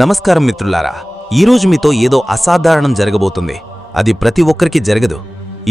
నమస్కారం మిత్రులారా ఈరోజు మీతో ఏదో అసాధారణం జరగబోతుంది. అది ప్రతి ఒక్కరికి జరగదు.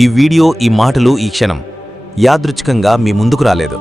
ఈ వీడియో ఈ మాటలు ఈ క్షణం యాదృచ్ఛికంగా మీ ముందుకు రాలేదు.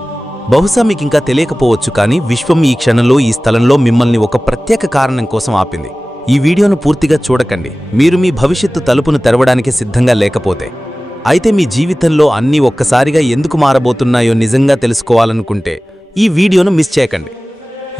బహుశా మీకింకా తెలియకపోవచ్చు కానీ విశ్వం ఈ క్షణంలో ఈ స్థలంలో మిమ్మల్ని ఒక ప్రత్యేక కారణం కోసం ఆపింది. ఈ వీడియోను పూర్తిగా చూడకండి. మీరు మీ భవిష్యత్తు తలుపును తెరవడానికి సిద్ధంగా లేకపోతే. అయితే మీ జీవితంలో అన్నీ ఒక్కసారిగా ఎందుకు మారబోతున్నాయో నిజంగా తెలుసుకోవాలనుకుంటే ఈ వీడియోను మిస్ చేయకండి.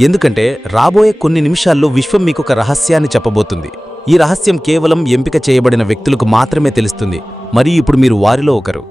ఎందుకంటే రాబోయే కొన్ని నిమిషాల్లో విశ్వం మీకొక రహస్యాన్ని చెప్పబోతుంది. ఈ రహస్యం కేవలం ఎంపిక చేయబడిన వ్యక్తులకు మాత్రమే తెలుస్తుంది. మరియు ఇప్పుడు మీరు వారిలో ఒకరు.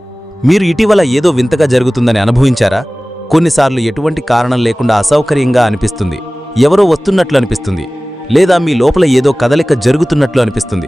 మీరు ఇటీవల ఏదో వింతగా జరుగుతుందని అనుభవించారా? కొన్నిసార్లు ఎటువంటి కారణం లేకుండా అసౌకర్యంగా అనిపిస్తుంది. ఎవరో వస్తున్నట్లు అనిపిస్తుంది. లేదా మీ లోపల ఏదో కదలిక జరుగుతున్నట్లు అనిపిస్తుంది.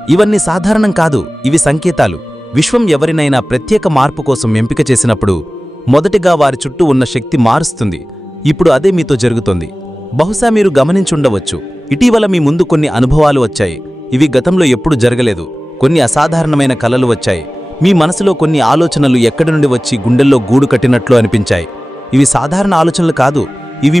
ఇవన్నీ సాధారణం కాదు. ఇవి సంకేతాలు. విశ్వం ఎవరినైనా ప్రత్యేక మార్పు కోసం ఎంపిక చేసినప్పుడు మొదటిగా వారి చుట్టూ ఉన్న శక్తి మారుస్తుంది. ఇప్పుడు అదే మీతో జరుగుతోంది. బహుశా మీరు గమనించుండవచ్చు. ఇటీవల మీ ముందు కొన్ని అనుభవాలు వచ్చాయి. ఇవి గతంలో ఎప్పుడు జరగలేదు. కొన్ని అసాధారణమైన కలలు వచ్చాయి. మీ మనసులో కొన్ని ఆలోచనలు ఎక్కడి నుండి వచ్చి గుండెల్లో గూడు కట్టినట్లు అనిపించాయి. ఇవి సాధారణ ఆలోచనలు కాదు ఇవి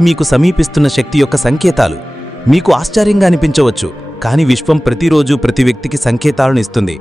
మీకు సమీపిస్తున్న శక్తి యొక్క సంకేతాలు. మీకు ఆశ్చర్యంగా అనిపించవచ్చు కానీ విశ్వం ప్రతిరోజు ప్రతి వ్యక్తికి సంకేతాలను ఇస్తుంది.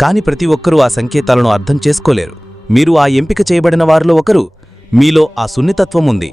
కాని ప్రతి ఒక్కరూ ఆ సంకేతాలను అర్థం చేసుకోలేరు. మీరు ఆ ఎంపిక చేయబడిన వారిలో ఒకరు. మీలో ఆ సున్నితత్వం ఉంది.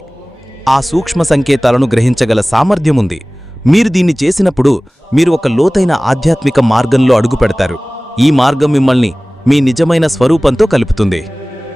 ఆ సూక్ష్మ సంకేతాలను గ్రహించగల సామర్థ్యం ఉంది మీరు దీన్ని చేసినప్పుడు మీరు ఒక లోతైన ఆధ్యాత్మిక మార్గంలో అడుగుపెడతారు ఈ మార్గం మిమ్మల్ని మీ నిజమైన స్వరూపంతో కలుపుతుంది.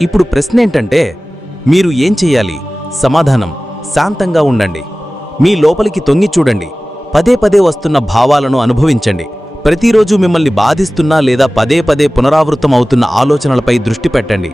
ఇప్పుడు ప్రశ్నేంటంటే మీరు ఏం చెయ్యాలి సమాధానం శాంతంగా ఉండండి. మీ లోపలికి తొంగి చూడండి. పదే పదే వస్తున్న భావాలను అనుభవించండి. ప్రతిరోజు మిమ్మల్ని బాధిస్తున్నా లేదా పదే పదే పునరావృతం అవుతున్న ఆలోచనలపై దృష్టి పెట్టండి.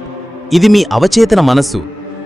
ఇది మీ అవచేతన మనస్సు.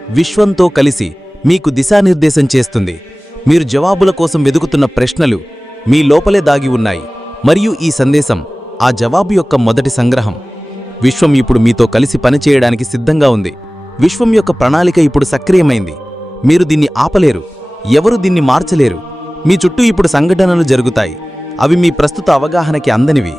విశ్వంతో కలిసి మీకు దిశానిర్దేశం చేస్తుంది. మీరు జవాబుల కోసం వెదుకుతున్న ప్రశ్నలు మీ లోపలే దాగి ఉన్నాయి. మరియు ఈ సందేశం ఆ జవాబు యొక్క మొదటి సంగ్రహం. విశ్వం ఇప్పుడు మీతో కలిసి పనిచేయడానికి సిద్ధంగా ఉంది. విశ్వం యొక్క ప్రణాళిక ఇప్పుడు సక్రియమైంది. మీరు దీన్ని ఆపలేరు. ఎవరు దీన్ని మార్చలేరు. మీ చుట్టూ ఇప్పుడు సంఘటనలు జరుగుతాయి. అవి మీ ప్రస్తుత అవగాహనకి అందనివి.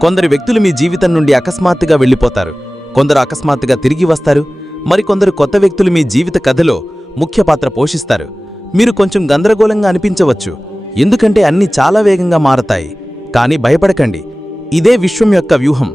కొందరు వ్యక్తులు మీ జీవితం నుండి అకస్మాత్తుగా వెళ్ళిపోతారు. కొందరు అకస్మాత్తుగా తిరిగి వస్తారు. మరికొందరు కొత్త వ్యక్తులు మీ జీవిత కథలో ముఖ్య పాత్ర పోషిస్తారు. మీరు కొంచెం గందరగోళంగా అనిపించవచ్చు. ఎందుకంటే అన్నీ చాలా వేగంగా మారతాయి. కానీ భయపడకండి. ఇదే విశ్వం యొక్క వ్యూహం.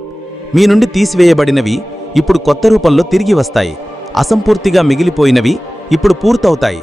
మీ నుండి తీసివేయబడినవి ఇప్పుడు కొత్త రూపంలో తిరిగి వస్తాయి. అసంపూర్తిగా మిగిలిపోయినవి ఇప్పుడు పూర్తవుతాయి.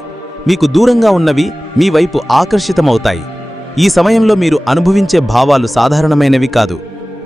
మీకు దూరంగా ఉన్నవి మీ వైపు ఆకర్షితమవుతాయి. ఈ సమయంలో మీరు అనుభవించే భావాలు సాధారణమైనవి కాదు.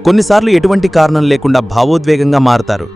కొన్నిసార్లు ఎటువంటి కారణం లేకుండా భావోద్వేగంగా మారతారు.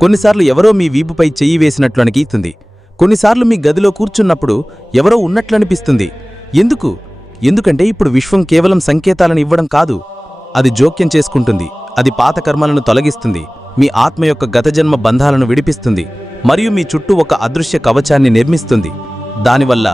కొన్నిసార్లు ఎవరో మీ వీపుపై చెయ్యి వేసినట్లు అనిపిస్తుంది కొన్నిసార్లు మీ గదిలో కూర్చున్నప్పుడు ఎవరో ఉన్నట్లనిపిస్తుంది. ఎందుకు? ఎందుకంటే ఇప్పుడు విశ్వం కేవలం సంకేతాలను ఇవ్వడం కాదు అది జోక్యం చేసుకుంటుంది అది పాత కర్మలను తొలగిస్తుంది మీ ఆత్మ యొక్క గతజన్మ బంధాలను విడిపిస్తుంది మరియు మీ చుట్టూ ఒక అదృశ్య కవచాన్ని నిర్మిస్తుంది. దానివల్ల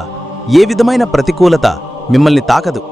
ఏ విధమైన ప్రతికూలత మిమ్మల్ని తాకదు.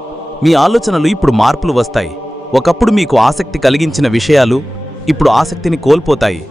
మీ ఆలోచనలు ఇప్పుడు మార్పులు వస్తాయి. ఒకప్పుడు మీకు ఆసక్తి కలిగించిన విషయాలు ఇప్పుడు ఆసక్తిని కోల్పోతాయి.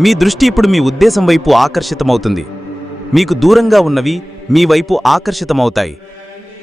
మీ దృష్టి ఇప్పుడు మీ ఉద్దేశం వైపు ఆకర్షితమవుతుంది. మీకు దూరంగా ఉన్నవి మీ వైపు ఆకర్షితమవుతాయి.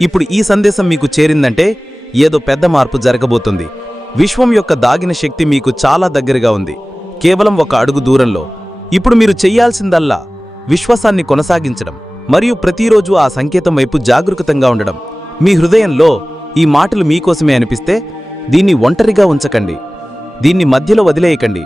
ఇప్పుడు ఈ సందేశం మీకు చేరిందంటే ఏదో పెద్ద మార్పు జరగబోతుంది. విశ్వం యొక్క దాగిన శక్తి మీకు చాలా దగ్గరగా ఉంది. కేవలం ఒక అడుగు దూరంలో. ఇప్పుడు మీరు చెయ్యాల్సిందల్లా విశ్వాసాన్ని కొనసాగించడం మరియు ప్రతిరోజు ఆ సంకేతం వైపు జాగరూకతంగా ఉండడం. మీ హృదయంలో ఈ మాటలు మీకోసమే అనిపిస్తే దీన్ని ఒంటరిగా ఉంచకండి. దీన్ని మధ్యలో వదిలేయకండి.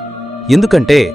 ఎందుకంటే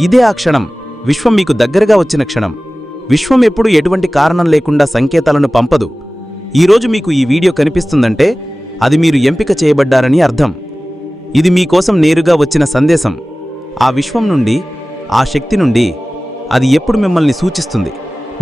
ఇదే ఆ క్షణం. విశ్వం మీకు దగ్గరగా వచ్చిన క్షణం. విశ్వం ఎప్పుడు ఎటువంటి కారణం లేకుండా సంకేతాలను పంపదు. ఈరోజు మీకు ఈ వీడియో కనిపిస్తుందంటే అది మీరు ఎంపిక చేయబడ్డారని అర్థం. ఇది మీకోసం నేరుగా వచ్చిన సందేశం. ఆ విశ్వం నుండి ఆ శక్తి నుండి అది ఎప్పుడు మిమ్మల్ని సూచిస్తుంది.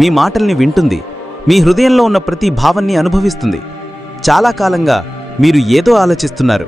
మీ మాటల్ని వింటుంది. మీ హృదయంలో ఉన్న ప్రతి భావాన్ని అనుభవిస్తుంది. చాలా కాలంగా మీరు ఏదో ఆలోచిస్తున్నారు.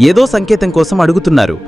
ఏదో సంకేతం కోసం అడుగుతున్నారు.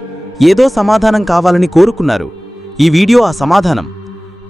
ఏదో సమాధానం కావాలని కోరుకున్నారు. ఈ వీడియో ఆ సమాధానం.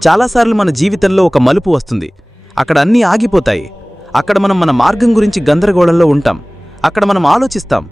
చాలాసార్లు మన జీవితంలో ఒక మలుపు వస్తుంది. అక్కడ అన్నీ ఆగిపోతాయి. అక్కడ మనం మన మార్గం గురించి గందరగోళంలో ఉంటాం. అక్కడ మనం ఆలోచిస్తాం.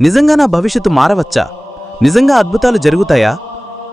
నిజంగా నా భవిష్యత్తు మారవచ్చా? నిజంగా అద్భుతాలు జరుగుతాయా?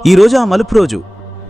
ఈరోజు ఆ మలుపు రోజు.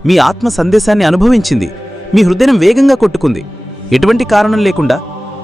మీ ఆత్మ సందేశాన్ని అనుభవించింది. మీ హృదయం వేగంగా కొట్టుకుంది. ఎటువంటి కారణం లేకుండా.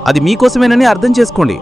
అది మీకోసమేనని అర్థం చేసుకోండి.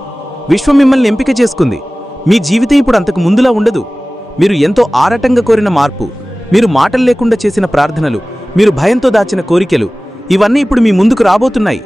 విశ్వం మిమ్మల్ని ఎంపిక చేసుకుంది. మీ జీవితం ఇప్పుడు అంతకు ముందులా ఉండదు. మీరు ఎంతో ఆరటంగా కోరిన మార్పు. మీరు మాటలు లేకుండా చేసిన ప్రార్థనలు. మీరు భయంతో దాచిన కోరికలు ఇవన్నీ ఇప్పుడు మీ ముందుకు రాబోతున్నాయి.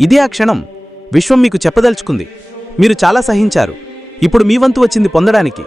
ఇదే ఆ క్షణం విశ్వం మీకు చెప్పదలుచుకుంది. మీరు చాలా సహించారు. ఇప్పుడు మీ వంతు వచ్చింది పొందడానికి.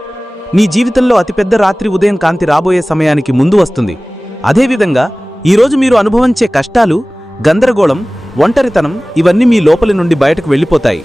నీ జీవితంలో అతిపెద్ద రాత్రి ఉదయం కాంతి రాబోయే సమయానికి ముందు వస్తుంది. అదేవిధంగా ఈరోజు మీరు అనుభవించే కష్టాలు గందరగోళం ఒంటరితనం ఇవన్నీ మీ లోపలి నుండి బయటకు వెళ్ళిపోతాయి.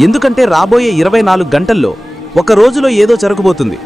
ఎందుకంటే రాబోయే ఇరవై నాలుగు గంటల్లో ఒక రోజులో ఏదో జరగబోతుంది.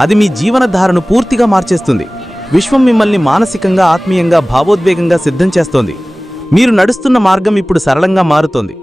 అది మీ జీవనధారను పూర్తిగా మార్చేస్తుంది. విశ్వం మిమ్మల్ని మానసికంగా ఆత్మీయంగా భావోద్వేగంగా సిద్ధం చేస్తోంది. మీరు నడుస్తున్న మార్గం ఇప్పుడు సరళంగా మారుతోంది.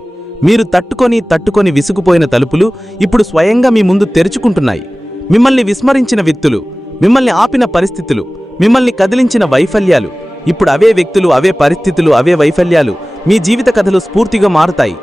మీరు తట్టుకొని తట్టుకొని విసుగుపోయిన తలుపులు ఇప్పుడు స్వయంగా మీ ముందు తెరుచుకుంటున్నాయి. మిమ్మల్ని విస్మరించిన వ్యక్తులు మిమ్మల్ని ఆపిన పరిస్థితులు మిమ్మల్ని కదిలించిన వైఫల్యాలు ఇప్పుడు అవే వ్యక్తులు అవే పరిస్థితులు అవే వైఫల్యాలు మీ జీవిత కథలు స్ఫూర్తిగా మారుతాయి.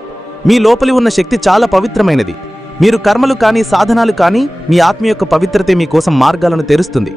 మీ లోపలి ఉన్న శక్తి చాలా పవిత్రమైనది. మీరు కర్మలు కానీ సాధనాలు కానీ మీ ఆత్మ యొక్క పవిత్రతే మీకోసం మార్గాలను తెరుస్తుంది.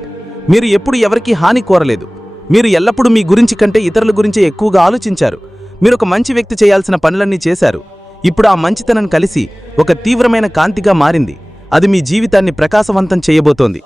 మీరు ఎప్పుడు ఎవరికీ హాని కోరలేదు. మీరు ఎల్లప్పుడూ మీ గురించి కంటే ఇతరుల గురించే ఎక్కువగా ఆలోచించారు. మీరు ఒక మంచి వ్యక్తి చేయాల్సిన పనులన్నీ చేశారు. ఇప్పుడు ఆ మంచితనం కలిసి ఒక తీవ్రమైన కాంతిగా మారింది. అది మీ జీవితాన్ని ప్రకాశవంతం చేయబోతోంది.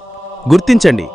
గుర్తించండి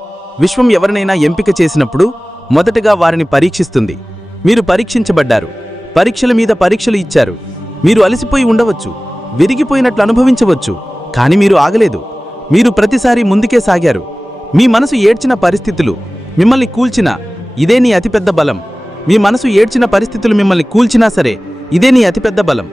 విశ్వం ఎవరినైనా ఎంపిక చేసినప్పుడు మొదటగా వారిని పరీక్షిస్తుంది. మీరు పరీక్షించబడ్డారు. పరీక్షల మీద పరీక్షలు ఇచ్చారు. మీరు అలసిపోయి ఉండవచ్చు. విరిగిపోయినట్లు అనుభవించవచ్చు. కానీ మీరు ఆగలేదు. మీరు ప్రతిసారి ముందుకే సాగారు. మీ మనసు ఏడ్చిన పరిస్థితులు మిమ్మల్ని కూల్చిన ఇదే నీ అతిపెద్ద బలం. మీ మనసు ఏడ్చిన పరిస్థితులు మిమ్మల్ని కూల్చినా సరే ఇదే నీ అతిపెద్ద బలం.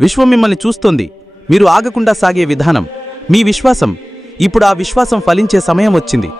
విశ్వం మిమ్మల్ని చూస్తోంది. మీరు ఆగకుండా సాగే విధానం మీ విశ్వాసం. ఇప్పుడు ఆ విశ్వాసం ఫలించే సమయం వచ్చింది.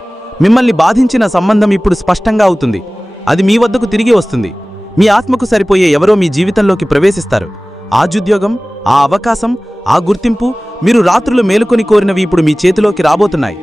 మిమ్మల్ని బాధించిన సంబంధం ఇప్పుడు స్పష్టంగా అవుతుంది. అది మీ వద్దకు తిరిగి వస్తుంది. మీ ఆత్మకు సరిపోయే ఎవరో మీ జీవితంలోకి ప్రవేశిస్తారు. ఆజుద్యోగం ఆ అవకాశం ఆ గుర్తింపు మీరు రాత్రులు మేలుకొని కోరినవి ఇప్పుడు మీ చేతిలోకి రాబోతున్నాయి.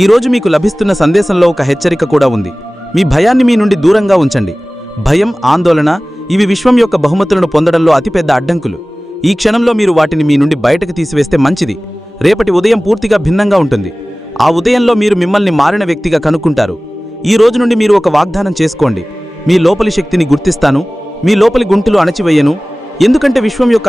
ఈ రోజు మీకు లభిస్తున్న సందేశంలో ఒక హెచ్చరిక కూడా ఉంది. మీ భయాన్ని మీ నుండి దూరంగా ఉంచండి. భయం ఆందోళన ఇవి విశ్వం యొక్క బహుమతులను పొందడంలో అతిపెద్ద అడ్డంకులు. ఈ క్షణంలో మీరు వాటిని మీ నుండి బయటకు తీసివేస్తే మంచిది. రేపటి ఉదయం పూర్తిగా భిన్నంగా ఉంటుంది. ఆ ఉదయంలో మీరు మిమ్మల్ని మారిన వ్యక్తిగా కనుక్కుంటారు. ఈ రోజు నుండి మీరు ఒక వాగ్దానం చేసుకోండి. మీ లోపలి శక్తిని గుర్తిస్తాను. మీ లోపలి గుంటులు అణచివేయను. ఎందుకంటే విశ్వం యొక్క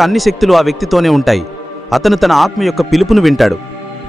అన్ని శక్తులు ఆ వ్యక్తితోనే ఉంటాయి. అతను తన ఆత్మ యొక్క పిలుపును వింటాడు.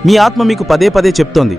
మీ ఆత్మ మీకు పదే పదే చెప్తోంది.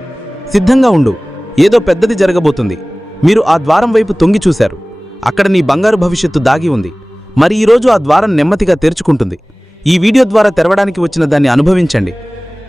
సిద్ధంగా ఉండు. ఏదో పెద్దది జరగబోతుంది. మీరు ఆ ద్వారం వైపు తొంగి చూశారు. అక్కడ నీ బంగారు భవిష్యత్తు దాగి ఉంది. మరి ఈరోజు ఆ ద్వారం నెమ్మదిగా తెరుచుకుంటుంది. ఈ వీడియో ద్వారా తెరవడానికి వచ్చిన దాన్ని అనుభవించండి.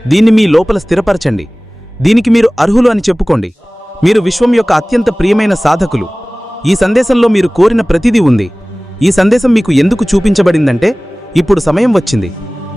దీన్ని మీ లోపల స్థిరపరచండి. దీనికి మీరు అర్హులు అని చెప్పుకోండి. మీరు విశ్వం యొక్క అత్యంత ప్రియమైన సాధకులు. ఈ సందేశంలో మీరు కోరిన ప్రతిదీ ఉంది. ఈ సందేశం మీకు ఎందుకు చూపించబడిందంటే ఇప్పుడు సమయం వచ్చింది.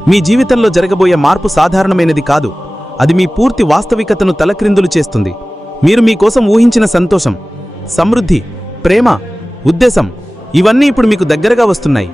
మీ జీవితంలో జరగబోయే మార్పు సాధారణమైనది కాదు. అది మీ పూర్తి వాస్తవికతను తలక్రిందులు చేస్తుంది. మీరు మీకోసం ఊహించిన సంతోషం సమృద్ధి ప్రేమ ఉద్దేశం ఇవన్నీ ఇప్పుడు మీకు దగ్గరగా వస్తున్నాయి.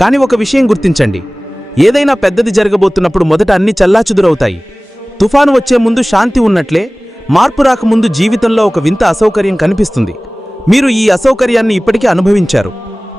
కానీ ఒక విషయం గుర్తించండి. ఏదైనా పెద్దది జరగబోతున్నప్పుడు మొదట అన్ని చల్లాచుదురవుతాయి. తుఫాను వచ్చే ముందు శాంతి ఉన్నట్లే మార్పు రాకముందు జీవితంలో ఒక వింత అసౌకర్యం కనిపిస్తుంది. మీరు ఈ అసౌకర్యాన్ని ఇప్పటికే అనుభవించారు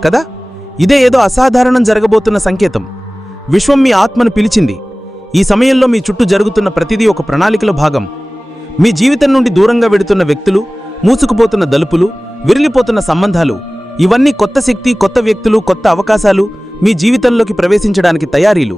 కదా? ఇదే ఏదో అసాధారణం జరగబోతున్న సంకేతం. విశ్వం మీ ఆత్మను పిలిచింది ఈ సమయంలో మీ చుట్టూ జరుగుతున్న ప్రతిదీ ఒక ప్రణాళికలో భాగం. మీ జీవితం నుండి దూరంగా వెడుతున్న వ్యక్తులు మూసుకుపోతున్న దలుపులు విరిలిపోతున్న సంబంధాలు ఇవన్నీ కొత్త శక్తి కొత్త వ్యక్తులు కొత్త అవకాశాలు మీ జీవితంలోకి ప్రవేశించడానికి తయారీలు.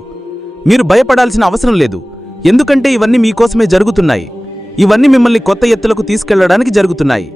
మీరు భయపడాల్సిన అవసరం లేదు. ఎందుకంటే ఇవన్నీ మీకోసమే జరుగుతున్నాయి. ఇవన్నీ మిమ్మల్ని కొత్త ఎత్తులకు తీసుకెళ్ళడానికి జరుగుతున్నాయి.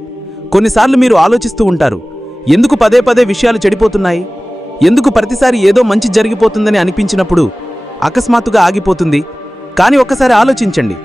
కొన్నిసార్లు మీరు ఆలోచిస్తూ ఉంటారు ఎందుకు పదే పదే విషయాలు చెడిపోతున్నాయి? ఎందుకు ప్రతిసారి ఏదో మంచి జరిగిపోతుందని అనిపించినప్పుడు అకస్మాత్తుగా ఆగిపోతుంది. కానీ ఒక్కసారి ఆలోచించండి.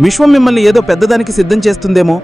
విశ్వం మిమ్మల్ని ఏదో పెద్దదానికి సిద్ధం చేస్తుందేమో?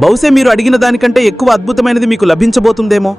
బహుశా మీరు అడిగిన దానికంటే ఎక్కువ అద్భుతమైనది మీకు లభించబోతుందేమో?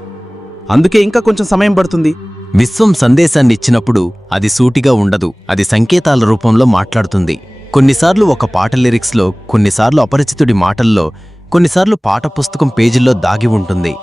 అందుకే ఇంకా కొంచెం సమయం పడుతుంది. విశ్వం సందేశాన్ని ఇచ్చినప్పుడు అది సూటిగా ఉండదు. అది సంకేతాల రూపంలో మాట్లాడుతుంది. కొన్నిసార్లు ఒక పాట లిరిక్స్లో కొన్నిసార్లు అపరిచితుడి మాటల్లో కొన్నిసార్లు పాట పుస్తకం పేజీల్లో దాగి ఉంటుంది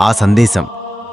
ఆ సందేశం.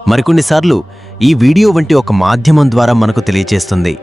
మరికొన్నిసార్లు ఈ వీడియో వంటి ఒక మాధ్యమం ద్వారా మనకు తెలియచేస్తుంది.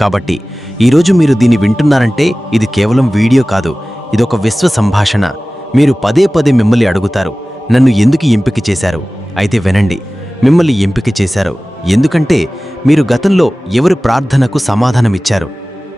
కాబట్టి ఈరోజు మీరు దీన్ని వింటున్నారంటే ఇది కేవలం వీడియో కాదు ఇదొక విశ్వ సంభాషణ. మీరు పదే పదే మిమ్మల్ని అడుగుతారు నన్ను ఎందుకు ఎంపిక చేశారు? అయితే వినండి మిమ్మల్ని ఎంపిక చేశారు. ఎందుకంటే మీరు గతంలో ఎవరి ప్రార్థనకు సమాధానమిచ్చారు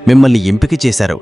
మిమ్మల్ని ఎంపిక చేశారు.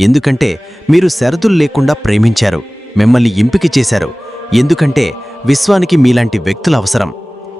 ఎందుకంటే మీరు షరతులు లేకుండా ప్రేమించారు. మిమ్మల్ని ఎంపిక చేశారు. ఎందుకంటే విశ్వానికి మీలాంటి వ్యక్తుల అవసరం.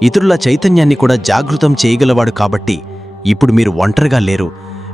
ఇతరుల చైతన్యాన్ని కూడా జాగృతం చేయగలవాడు కాబట్టి ఇప్పుడు మీరు ఒంటరిగా లేరు.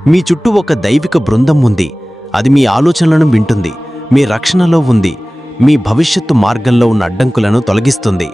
మీ చుట్టూ ఒక దైవిక బృందం ఉంది. అది మీ ఆలోచనలను వింటుంది. మీ రక్షణలో ఉంది. మీ భవిష్యత్తు మార్గంలో ఉన్న అడ్డంకులను తొలగిస్తుంది.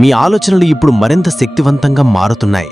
మీ ఆలోచనలు ఇప్పుడు మరింత శక్తివంతంగా మారుతున్నాయి.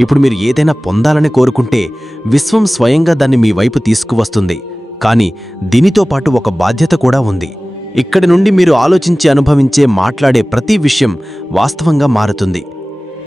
ఇప్పుడు మీరు ఏదైనా పొందాలని కోరుకుంటే విశ్వం స్వయంగా దాన్ని మీ వైపు తీసుకువస్తుంది. కానీ దీనితో పాటు ఒక బాధ్యత కూడా ఉంది. ఇక్కడి నుండి మీరు ఆలోచించి అనుభవించే మాట్లాడే ప్రతి విషయం వాస్తవంగా మారుతుంది.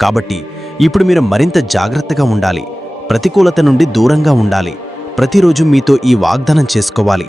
కాబట్టి ఇప్పుడు మీరు మరింత జాగ్రత్తగా ఉండాలి. ప్రతికూలత నుండి దూరంగా ఉండాలి. ప్రతిరోజు మీతో ఈ వాగ్దానం చేసుకోవాలి.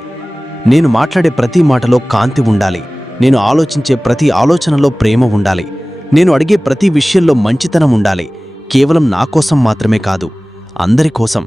నేను మాట్లాడే ప్రతి మాటలో కాంతి ఉండాలి. నేను ఆలోచించే ప్రతి ఆలోచనలో ప్రేమ ఉండాలి. నేను అడిగే ప్రతి విషయంలో మంచితనం ఉండాలి. కేవలం నా కోసం మాత్రమే కాదు అందరి కోసం.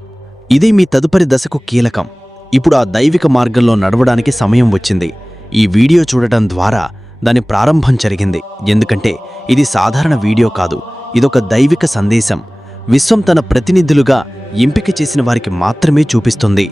ఇదే మీ తదుపరి దశకు కీలకం. ఇప్పుడు ఆ దైవిక మార్గంలో నడవడానికి సమయం వచ్చింది. ఈ వీడియో చూడటం ద్వారా దాని ప్రారంభం జరిగింది. ఎందుకంటే ఇది సాధారణ వీడియో కాదు. ఇదొక దైవిక సందేశం. విశ్వం తన ప్రతినిధులుగా ఎంపిక చేసిన వారికి మాత్రమే చూపిస్తుంది.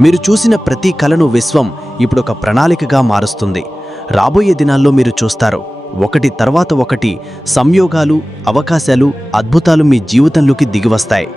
మీరు చూసిన ప్రతి కలను విశ్వం ఇప్పుడు ఒక ప్రణాళికగా మారుస్తుంది. రాబోయే దినాల్లో మీరు చూస్తారు. ఒకటి తర్వాత ఒకటి సంయోగాలు అవకాశాలు అద్భుతాలు మీ జీవితంలోకి దిగివస్తాయి.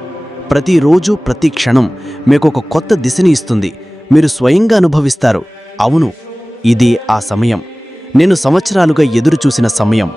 ప్రతిరోజు ప్రతి క్షణం మీకు ఒక కొత్త దిశని ఇస్తుంది. మీరు స్వయంగా అనుభవిస్తారు. అవును ఇది ఆ సమయం. నేను సంవత్సరాలుగా ఎదురు చూసిన సమయం.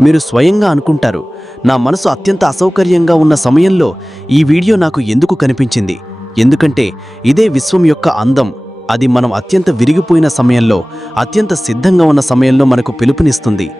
మీరు స్వయంగా అనుకుంటారు. నా మనసు అత్యంత అసౌకర్యంగా ఉన్న సమయంలో ఈ వీడియో నాకు ఎందుకు కనిపించింది? ఎందుకంటే ఇదే విశ్వం యొక్క అందం. అది మనం అత్యంత విరిగిపోయిన సమయంలో అత్యంత సిద్ధంగా ఉన్న సమయంలో మనకు పిలుపునిస్తుంది.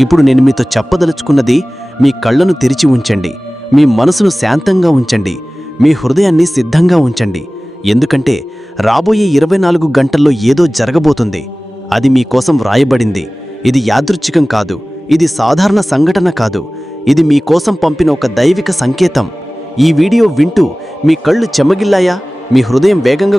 ఇప్పుడు నేను మీతో చెప్పదలుచుకున్నది మీ కళ్ళను తెరిచి ఉంచండి. మీ మనసును శాంతంగా ఉంచండి. మీ హృదయాన్ని సిద్ధంగా ఉంచండి. ఎందుకంటే రాబోయే ఇరవై నాలుగు గంటల్లో ఏదో జరగబోతుంది. అది మీకోసం వ్రాయబడింది. ఇది యాదృచ్ఛికం కాదు. ఇది సాధారణ సంఘటన కాదు. ఇది మీకోసం పంపిన ఒక దైవిక సంకేతం. ఈ వీడియో వింటూ మీ కళ్ళు చెమ్మగిల్లాయా మీ హృదయం వేగంగా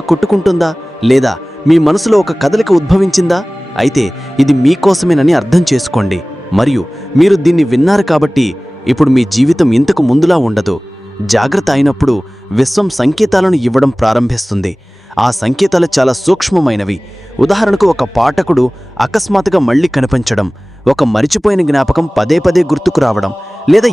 కొట్టుకుంటుందా? లేదా మీ మనసులో ఒక కదలిక ఉద్భవించిందా? అయితే ఇది మీకోసమేనని అర్థం చేసుకోండి. మరియు మీరు దీన్ని విన్నారు కాబట్టి ఇప్పుడు మీ జీవితం ఇంతకు ముందులా ఉండదు. జాగ్రత్త అయినప్పుడు విశ్వం సంకేతాలను ఇవ్వడం ప్రారంభిస్తుంది. ఆ సంకేతాలు చాలా సూక్ష్మమైనవి. ఉదాహరణకు ఒక పాఠకుడు అకస్మాత్తుగా మళ్ళీ కనిపించడం ఒక మరిచిపోయిన జ్ఞాపకం పదే పదే గుర్తుకు రావడం లేదా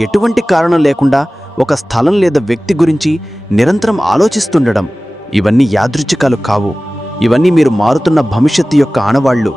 ఎటువంటి కారణం లేకుండా ఒక స్థలం లేదా వ్యక్తి గురించి నిరంతరం ఆలోచిస్తుండడం. ఇవన్నీ యాదృచ్ఛికాలు కావు. ఇవన్నీ మీరు మారుతున్న భవిష్యత్తు యొక్క ఆనవాళ్ళు.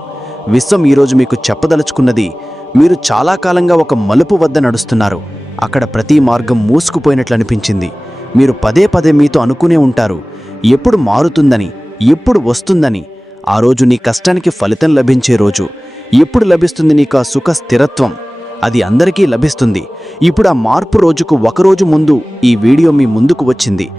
విశ్వం ఈరోజు మీకు చెప్పదలుచుకున్నది మీరు చాలా కాలంగా ఒక మలుపు వద్ద నడుస్తున్నారు. అక్కడ ప్రతి మార్గం మూసుకుపోయినట్లు అనిపించింది. మీరు పదే పదే మీతో అనుకునే ఉంటారు. ఎప్పుడు మారుతుందని ఎప్పుడు వస్తుందని. ఆ రోజు నీ కష్టానికి ఫలితం లభించే రోజు. ఎప్పుడు లభిస్తుంది నీకు ఆ సుఖ స్థిరత్వం? అది అందరికీ లభిస్తుంది. ఇప్పుడు ఆ మార్పు రోజుకు ఒకరోజు ముందు ఈ వీడియో మీ ముందుకు వచ్చింది.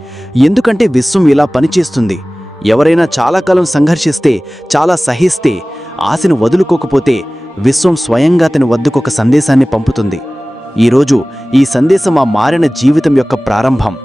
ఎందుకంటే విశ్వం ఇలా పనిచేస్తుంది. ఎవరైనా చాలా కాలం సంఘర్షిస్తే చాలా సహిస్తే ఆశను వదులుకోకపోతే విశ్వం స్వయంగా అతని వద్దకు ఒక సందేశాన్ని పంపుతుంది. ఈరోజు ఈ సందేశం ఆ మారిన జీవితం యొక్క ప్రారంభం.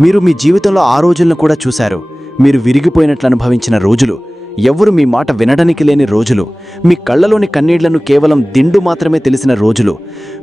మీరు మీ జీవితంలో ఆ రోజులను కూడా చూశారు. మీరు విరిగిపోయినట్లు అనుభవించిన రోజులు. ఎవ్వరు మీ మాట వినడానికి లేని రోజులు మీ కళ్ళలోని కన్నీళ్ళను కేవలం దిండు మాత్రమే తెలిసిన రోజులు.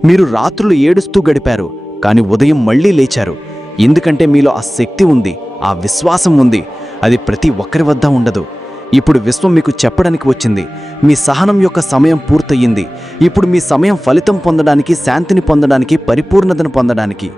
మీరు రాత్రులు ఏడుస్తూ గడిపారు కానీ ఉదయం మళ్ళీ లేచారు. ఎందుకంటే మీలో ఆ శక్తి ఉంది ఆ విశ్వాసం ఉంది. అది ప్రతి ఒక్కరి వద్ద ఉండదు. ఇప్పుడు విశ్వం మీకు చెప్పడానికి వచ్చింది. మీ సహనం యొక్క సమయం పూర్తయింది. ఇప్పుడు మీ సమయం ఫలితం పొందడానికి శాంతిని పొందడానికి పరిపూర్ణతను పొందడానికి.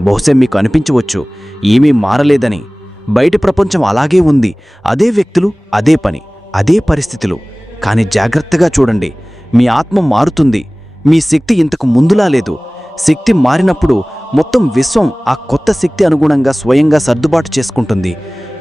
బహుశా మీకు అనిపించవచ్చు ఏమీ మారలేదని. బయటి ప్రపంచం అలాగే ఉంది. అదే వ్యక్తులు అదే పని అదే పరిస్థితులు. కానీ జాగ్రత్తగా చూడండి. మీ ఆత్మ మారుతుంది. మీ శక్తి ఇంతకు ముందులా లేదు. శక్తి మారినప్పుడు మొత్తం విశ్వం ఆ కొత్త శక్తి అనుగుణంగా స్వయంగా సర్దుబాటు చేసుకుంటుంది.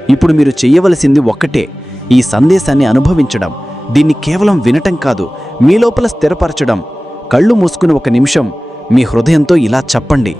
ఇప్పుడు మీరు చేయవలసింది ఒక్కటే ఈ సందేశాన్ని అనుభవించడం. దీన్ని కేవలం వినటం కాదు మీ లోపల స్థిరపరచడం. కళ్ళు మూసుకుని ఒక నిమిషం మీ హృదయంతో ఇలా చెప్పండి.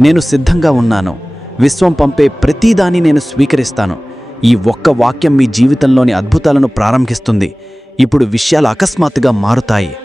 నేను సిద్ధంగా ఉన్నాను. విశ్వం పంపే ప్రతిదాన్ని నేను స్వీకరిస్తాను. ఈ ఒక్క వాక్యం మీ జీవితంలోని అద్భుతాలను ప్రారంభిస్తుంది. ఇప్పుడు విషయాలు అకస్మాత్తుగా మారుతాయి.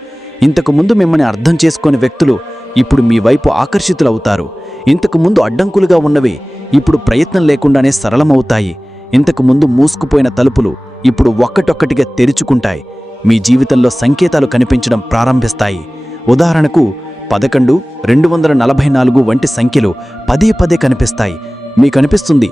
ఇంతకుముందు మిమ్మల్ని అర్థం చేసుకునే వ్యక్తులు ఇప్పుడు మీ వైపు ఆకర్షితులవుతారు. ఇంతకు ముందు అడ్డంకులుగా ఉన్నవి ఇప్పుడు ప్రయత్నం లేకుండానే సరళమవుతాయి. ఇంతకు ముందు మూసుకుపోయిన తలుపులు ఇప్పుడు ఒక్కటొక్కటిగా తెరుచుకుంటాయి. మీ జీవితంలో సంకేతాలు కనిపించడం ప్రారంభిస్తాయి. ఉదాహరణకు పదకొండు రెండు వందల నలభై నాలుగు వంటి సంఖ్యలు పదే పదే కనిపిస్తాయి. మీకు అనిపిస్తుంది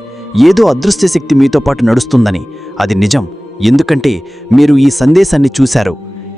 ఏదో అదృశ్య శక్తి మీతో పాటు నడుస్తుందని. అది నిజం ఎందుకంటే మీరు ఈ సందేశాన్ని చూశారు.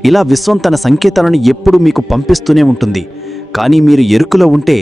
ఇలా విశ్వం తన సంకేతాలను ఎప్పుడూ మీకు పంపిస్తూనే ఉంటుంది. కానీ మీరు ఎరుకులో ఉంటే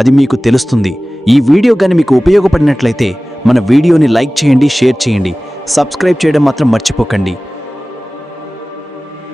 అది మీకు తెలుస్తుంది. ఈ వీడియో కానీ మీకు ఉపయోగపడినట్లయితే మన వీడియోని లైక్ చేయండి షేర్ చేయండి. సబ్స్క్రైబ్ చేయడం మాత్రం మర్చిపోకండి.